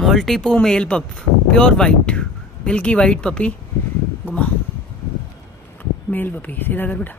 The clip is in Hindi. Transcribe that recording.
Maltipoo male pup pure white milky white puppy घुमा। मेल पपी सीधा कर बेटा।